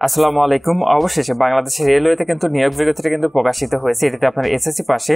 আসসালামু আলাইকুম। অবশেষে বাংলাদেশের রেলওয়েতে কিন্তু নিয়োগ বিজ্ঞপ্তিটা কিন্তু প্রকাশিত হয়েছে। এটিতে আপনার এসএসসি পাশে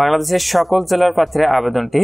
বাংলাদেশের সকল জেলার প্রার্থীরা আবেদনটি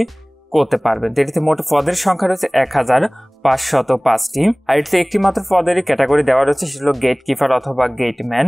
করতে পারবেন। এটিতে মোট পদের সংখ্যা রয়েছে এক হাজার পাঁচশত পাঁচটি। আর এটিতে একটি মাত্র পদেরই ক্যাটাগরি দেওয়া রয়েছে, সেটা হলো গেট কিপার অথবা গেটম্যান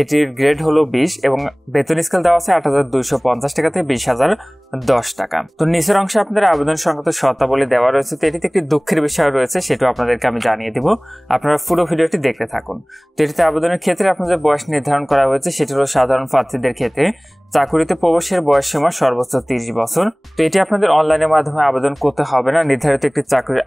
এটির গ্রেড হলো বিশ এবং বেতন স্কেল দেওয়া আছে আট হাজার দুইশো পঞ্চাশ টাকা থেকে বিশ হাজার দশ টাকা। তো নিচের অংশে আপনাদের আবেদন সংক্রান্ত শর্তাবলী দেওয়া রয়েছে, তো এটিতে একটি দুঃখের বিষয় রয়েছে, সেটাও আপনাদেরকে আমি জানিয়ে দিব। আপনারা পুরো ভিডিওটি দেখতে থাকুন। তো এটিতে আবেদনের ক্ষেত্রে আপনাদের বয়স নির্ধারণ করা হয়েছে, সেটি হলো সাধারণ প্রার্থীদের ক্ষেত্রে। চাকুরিতে প্রবেশের বয়স সীমা সর্বোচ্চ তিরিশ বছর। তো এটি আপনাদের অনলাইনের মাধ্যমে আবেদন করতে হবে না, নির্ধারিত একটি চাকরির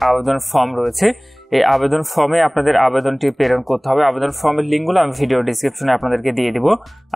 আবেদন ফর্ম রয়েছে। এই আবেদন ফর্মে আপনাদের আবেদনটি প্রেরণ করতে হবে। আবেদন ফর্মের লিঙ্কগুলো আমি ভিডিও ডিসক্রিপশনে আপনাদেরকে দিয়ে দিব।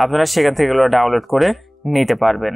আপনারা সেখান থেকে এগুলো ডাউনলোড করে নিতে পারবেন।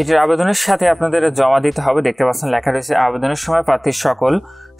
এটির আবেদনের সাথে আপনাদের জমা দিতে হবে। দেখতে পাচ্ছেন লেখা রয়েছে, আবেদনের সময় প্রার্থীর সকল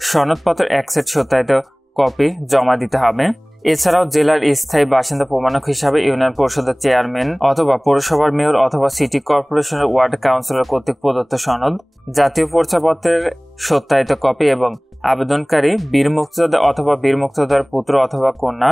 সনদপত্র, এক সেট সত্যায়িত কপি জমা দিতে হবে। এছাড়াও জেলার স্থায়ী বাসিন্দা প্রমাণক হিসাবে ইউনিয়ন পরিষদের চেয়ারম্যান অথবা পৌরসভার মেয়র অথবা সিটি কর্পোরেশনের ওয়ার্ড কাউন্সিলর কর্তৃক প্রদত্ত সনদ, জাতীয় পরিচয়পত্রের সত্যায়িত কপি এবং আবেদনকারী বীর মুক্তিযোদ্ধা অথবা বীর মুক্তিযোদ্ধার পুত্র অথবা কন্যা,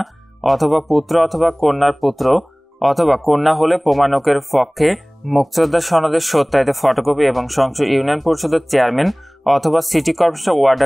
অথবা পুত্র অথবা কন্যার পুত্র অথবা কন্যা হলে প্রমাণকের পক্ষে মুক্তিযোদ্ধা সনদের সত্যায়িত ফটোকপি এবং সংসদ ইউনিয়ন পরিষদের চেয়ারম্যান অথবা সিটি কর্পোরেশন ওয়ার্ড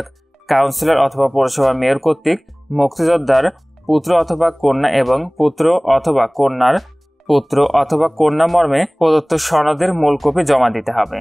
কাউন্সিলর অথবা পৌরসভা মেয়র কর্তৃক মুক্তিযোদ্ধার পুত্র অথবা কন্যা এবং পুত্র অথবা কন্যার পুত্র অথবা কন্যা মর্মে প্রদত্ত সনদের মূল কপি জমা দিতে হবে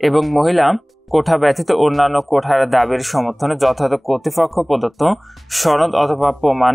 এবং মহিলা কোঠা ব্যতীত অন্যান্য কোঠার দাবির সমর্থনে যথাযথ কর্তৃপক্ষ প্রদত্ত সনদ অথবা প্রমাণ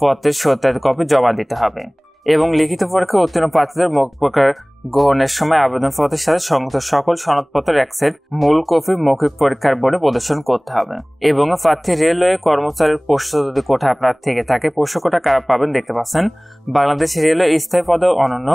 পত্রের সত্যায়িত কপি জমা দিতে হবে। এবং লিখিত পরীক্ষা উত্তীর্ণ প্রার্থীদের মুখ প্রকার গ্রহণের সময় আবেদনপত্রের সাথে সংযুক্ত সকল সনদপত্রের এক সেট মূল কপি মৌখিক পরীক্ষার বোর্ডে প্রদর্শন করতে হবে। এবং প্রার্থী রেলওয়ে কর্মচারীর পোষ্য যদি কোঠা আপনার থেকে থাকে পোষ্য কোটা কারা পাবেন দেখতে পাচ্ছেন। বাংলাদেশ রেলওয়ে স্থায়ী পদে অনন্য,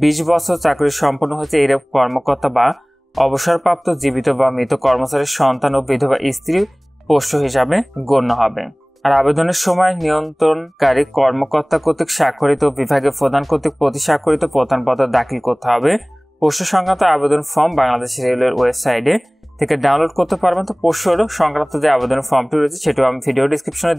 বিশ বছর চাকরি সম্পন্ন হয়েছে এরূপ কর্মকর্তা বা অবসরপ্রাপ্ত জীবিত বা মৃত কর্মচারীর সন্তান ও বিধবা স্ত্রী পোষ্য হিসাবে গণ্য হবে। আর আবেদনের সময় নিয়ন্ত্রণকারী কর্মকর্তা কর্তৃক স্বাক্ষরিত বিভাগের প্রধান কর্তৃক প্রতি স্বাক্ষরিত প্রধানপত্র দাখিল করতে হবে। পোষ্য সংক্রান্ত আবেদন ফর্ম বাংলাদেশ রেলওয়ের ওয়েবসাইটে থেকে ডাউনলোড করতে পারবেন। তো পোষ্য সংক্রান্ত যে আবেদনের ফর্মটি রয়েছে, সেটিও আমি ভিডিও ডিসক্রিপশনে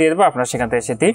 দিয়ে দেবো। আপনারা সেখান থেকে সেটি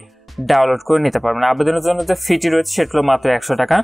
ডাউনলোড করে নিতে পারবেন। আবেদনের জন্য যে ফিটি রয়েছে সেটি হলো মাত্র একশো টাকা,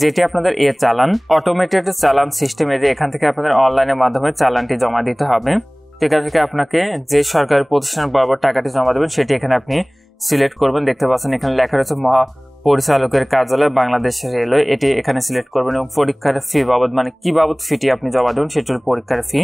যেটি আপনাদের এ চালান অটোমেটেড চালান সিস্টেম যে এখান থেকে আপনাদের অনলাইনের মাধ্যমে চালানটি জমা দিতে হবে। এখান থেকে আপনাকে যে সরকারি প্রতিষ্ঠান বরাবর টাকাটি জমা দেবেন, সেটি এখানে আপনি সিলেক্ট করবেন। দেখতে পাচ্ছেন এখানে লেখা রয়েছে মহা পরিচালকের কার্যালয়, বাংলাদেশ রেলওয়ে। এটি এখানে সিলেক্ট করবেন এবং পরীক্ষার ফি বাবদ মানে কি বাবদ ফিটি আপনি জমা দেবেন সেটি হল পরীক্ষার ফি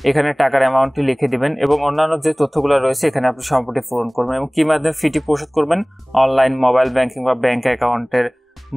এখানে টাকার অ্যামাউন্টটি লিখে দিবেন এবং অন্যান্য যে তথ্যগুলো রয়েছে, এখানে আপনি সম্পূর্ণ পূরণ করবেন এবং কী মাধ্যমে ফিটি পরিশোধ করবেন? অনলাইন মোবাইল ব্যাংকিং বা ব্যাংক অ্যাকাউন্টের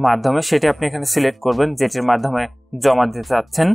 মাধ্যমে। সেটি আপনি এখানে সিলেক্ট করবেন, যেটির মাধ্যমে জমা দিতে চাচ্ছেন।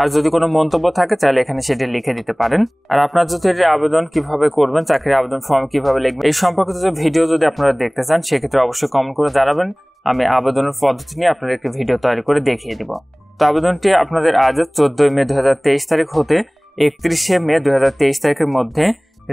আর যদি কোনো মন্তব্য থাকে, তাহলে এখানে সেটি লিখে দিতে পারেন। আর আপনার যদি এটির আবেদন কীভাবে করবেন, চাকরির আবেদন ফর্ম কীভাবে লিখবেন, এই সম্পর্কিত ভিডিও যদি আপনারা দেখতে চান, সেক্ষেত্রে অবশ্যই কমেন্ট করে জানাবেন। আমি আবেদনের পদ্ধতি নিয়ে আপনাদের একটি ভিডিও তৈরি করে দেখিয়ে দিব। তো আবেদনটি আপনাদের আজ চোদ্দই মে দু হাজার তেইশ তারিখ হতে একত্রিশে মে দুই হাজার তেইশ তারিখের মধ্যে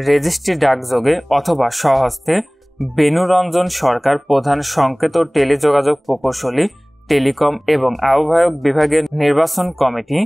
রেজিস্ট্রি ডাকযোগে অথবা সহস্তে বেনুরঞ্জন সরকার প্রধান সংকেত ও টেলিযোগাযোগ প্রকৌশলী, টেলিকম এবং আহ্বায়ক বিভাগের নির্বাচন কমিটি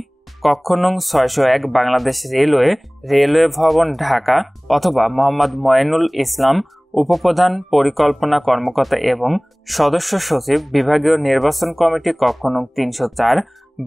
কক্ষ নং ছয়শো এক বাংলাদেশ রেলওয়ে রেলওয়ে ভবন ঢাকা অথবা মোহাম্মদ ময়নুল ইসলাম, উপপ্রধান পরিকল্পনা কর্মকর্তা এবং সদস্য সচিব, বিভাগীয় নির্বাচন কমিটি কক্ষ নং তিনশো চার,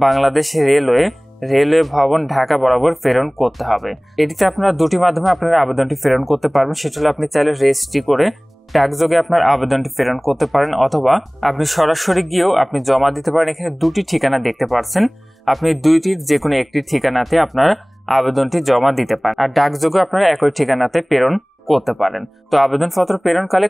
বাংলাদেশ রেলওয়ে রেলওয়ে ভবন ঢাকা বরাবর প্রেরণ করতে হবে। এটিতে আপনারা দুটি মাধ্যমে আপনারা আবেদনটি প্রেরণ করতে পারবেন, সেটা হলো আপনি চাইলে রেজিস্ট্রি করে ডাকযোগে আপনার আবেদনটি প্রেরণ করতে পারেন অথবা আপনি সরাসরি গিয়েও আপনি জমা দিতে পারেন। এখানে দুটি ঠিকানা দেখতে পাচ্ছেন আপনি দুইটির যে কোনো একটি ঠিকানাতে আপনার আবেদনটি জমা দিতে পারেন। আর ডাকযোগে আপনারা একই ঠিকানাতে প্রেরণ করতে পারেন। তো আবেদনপত্র প্রেরণকালে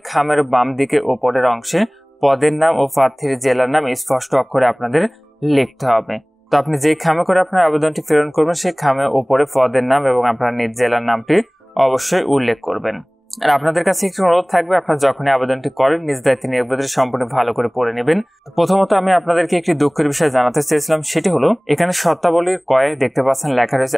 খামের বাম দিকে ওপরের অংশে পদের নাম ও প্রার্থীর জেলার নাম স্পষ্ট অক্ষরে আপনাদের লিখতে হবে। তো আপনি যে খামে করে আপনার আবেদনটি প্রেরণ করবেন, সেই খামে ওপরে পদের নাম এবং আপনার নিজ জেলার নামটি অবশ্যই উল্লেখ করবেন। আর আপনাদের কাছে একটি অনুরোধ থাকবে, আপনারা যখনই আবেদনটি করেন, নিজ দায়িত্বে নিয়োগপত্র সম্পূর্ণ ভালো করে পড়ে নেবেন। প্রথমত আমি আপনাদেরকে একটি দুঃখের বিষয় জানাতে চেয়েছিলাম, সেটি হলো, এখানে শর্তাবলীর কয়ে দেখতে পাচ্ছেন লেখা রয়েছে,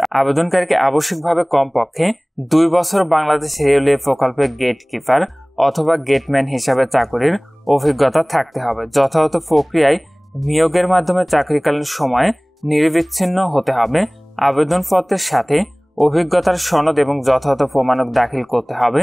আবেদনকারীকে আবশ্যিকভাবে কমপক্ষে দুই বছর বাংলাদেশ রেলওয়ে প্রকল্পে গেট কিপার অথবা গেটম্যান হিসাবে চাকরির অভিজ্ঞতা থাকতে হবে। যথাযথ প্রক্রিয়ায় নিয়োগের মাধ্যমে চাকরিকালীন সময়ে নিরবিচ্ছিন্ন হতে হবে। আবেদনপত্রের সাথে অভিজ্ঞতার সনদ এবং যথাযথ প্রমাণক দাখিল করতে হবে।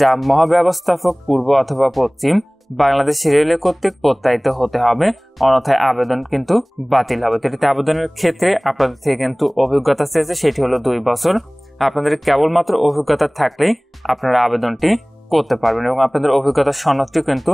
যা মহাব্যবস্থাপক পূর্ব অথবা পশ্চিম বাংলাদেশ রেলওয়ে কর্তৃক প্রত্যায়িত হতে হবে। অন্যথায় আবেদন কিন্তু বাতিল হবে। তো আবেদনের ক্ষেত্রে আপনাদের থেকে কিন্তু অভিজ্ঞতা চেয়েছে, সেটি হলো দুই বছর। আপনাদের কেবলমাত্র অভিজ্ঞতা থাকলেই আপনারা আবেদনটি করতে পারবেন এবং আপনাদের অভিজ্ঞতার সনদটি কিন্তু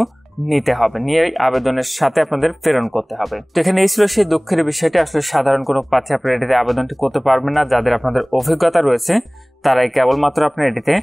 নিতে হবে। নিয়ে আবেদনের সাথে আপনাদের প্রেরণ করতে হবে। তো এখানে এই ছিল সেই দুঃখের বিষয়টি। আসলে সাধারণ কোনো প্রার্থী আপনারা এটিতে আবেদনটি করতে পারবেন না। যাদের আপনাদের অভিজ্ঞতা রয়েছে, তারাই কেবলমাত্র আপনার এটিতে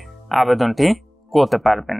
আবেদনটি করতে পারবেন।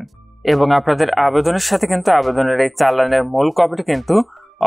এবং আপনাদের আবেদনের সাথে কিন্তু আবেদনের এই চালানের মূল কপিটি কিন্তু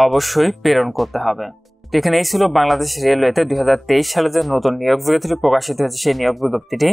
অবশ্যই প্রেরণ করতে হবে। তো এখানে এই ছিল বাংলাদেশ রেলওয়েতে দুই হাজার তেইশ সালে যে নতুন নিয়োগ বিজ্ঞপ্তিটি প্রকাশিত হয়েছে, সেই নিয়োগ বিজ্ঞপ্তিটি।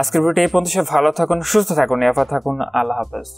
আজকের ভিডিওটি এই পর্যন্ত ভালো থাকুন, সুস্থ থাকুন, নিরাপদ থাকুন, আল্লাহ হাফেজ।